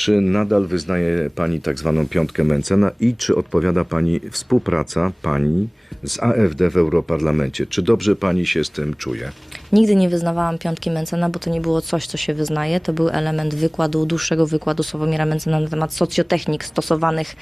Czy nadal wyznaje pani tak zwaną piątkę Mencena i czy odpowiada pani współpraca pani z AfD w Europarlamencie? Czy dobrze pani się z tym czuje? Nigdy nie wyznawałam piątki Mencena, bo to nie było coś, co się wyznaje. To był element wykładu, dłuższego wykładu Sławomira Mencena na temat socjotechnik stosowanych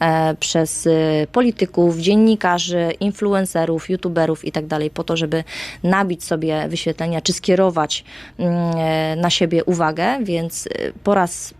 e, przez e, polityków, dziennikarzy, influencerów, youtuberów i tak po to, żeby nabić sobie wyświetlenia, czy skierować mm, e, na siebie uwagę, więc e, po raz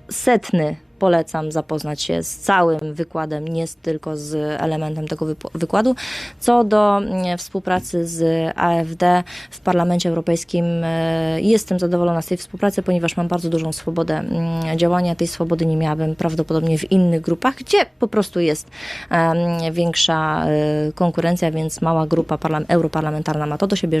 setny polecam zapoznać się z całym wykładem, nie tylko z elementem tego wykładu. Co do mm, współpracy z AfD w Parlamencie Europejskim, e, jestem zadowolona z tej współpracy, ponieważ mam bardzo dużą swobodę mm, działania. Tej swobody nie miałabym prawdopodobnie w innych grupach, gdzie po prostu jest em, większa e, konkurencja, więc mała grupa parlam- europarlamentarna ma to do siebie,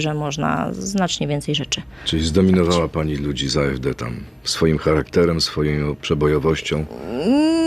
że można znacznie więcej rzeczy. Czyli zdominowała pani ludzi z AfD tam swoim charakterem, swoją przebojowością,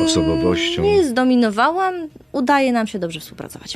osobowością? Nie zdominowałam, udaje nam się dobrze współpracować.